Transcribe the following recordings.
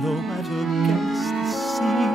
silhouette against the sea.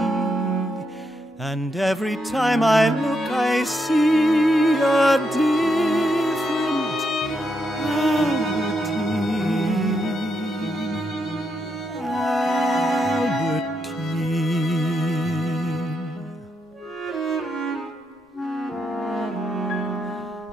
And every time I look, I see a different Albertine. Albertine.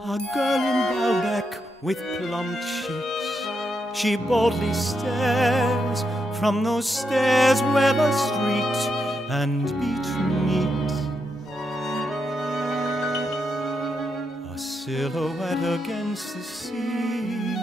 A girl in Balbec with plump cheeks she boldly stares from those stairs where the street and beach meet. A silhouette against the sea.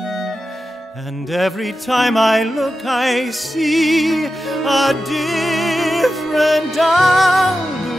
And every time I look, I see a different Albertine.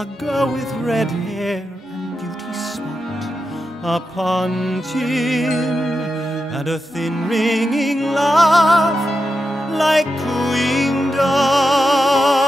A girl with red hair and beauty spot upon chin, and a thin ringing laugh like cooing doves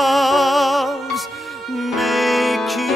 making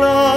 love.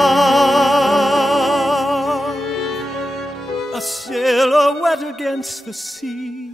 A silhouette against the sea.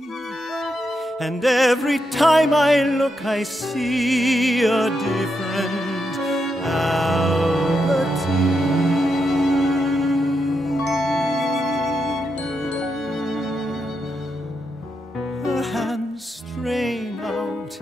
And every time I look, I see a different strain out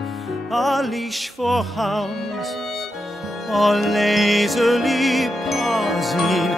a leash for hounds, or lazily pausing,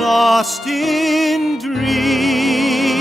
lost in dreams,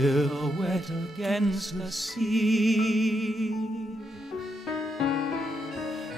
silhouette against the sea.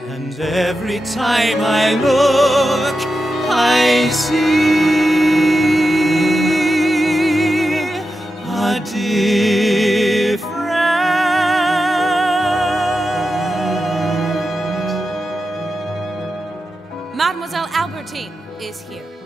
And every time I look, I see a different. Mademoiselle Albertine is here.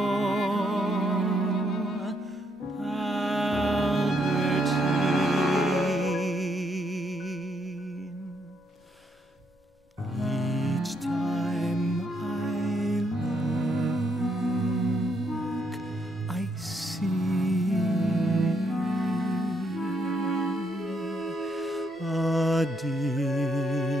dear.